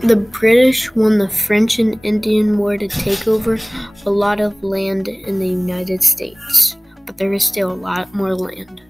The British won the French and Indian War to take over a lot of land in the United States, but there is still a lot more land.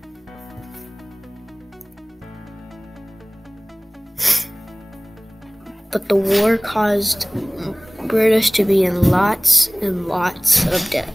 But the war caused British to be in lots and lots of debt.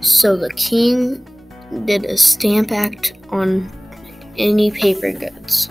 So the king did a stamp act on any paper goods.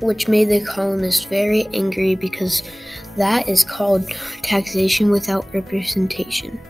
Which made the colonists very angry because that is called taxation without representation.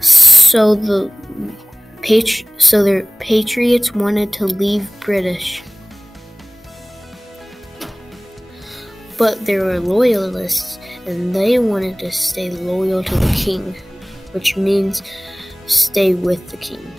So the patri- so the patriots wanted to leave British. But there were loyalists and they wanted to stay loyal to the king, which means stay with the king.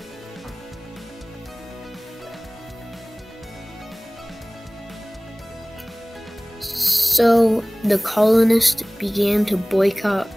So the colonists began to boycott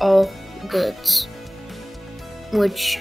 all goods, which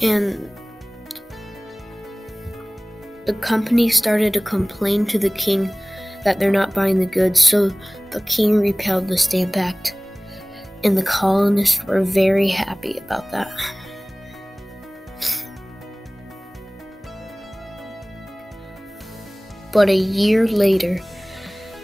and the company started to complain to the king that they're not buying the goods, so the king repealed the Stamp Act, and the colonists were very happy about that. But a year later,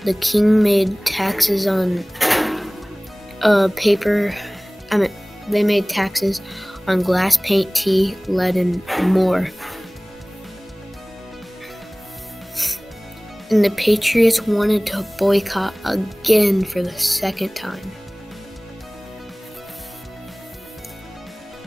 the king made taxes on uh, paper. I mean, they made taxes on glass, paint, tea, lead, and more. And the Patriots wanted to boycott again for the second time.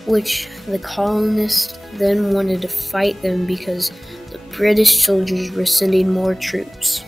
Which the colonists then wanted to fight them because the British soldiers were sending more troops.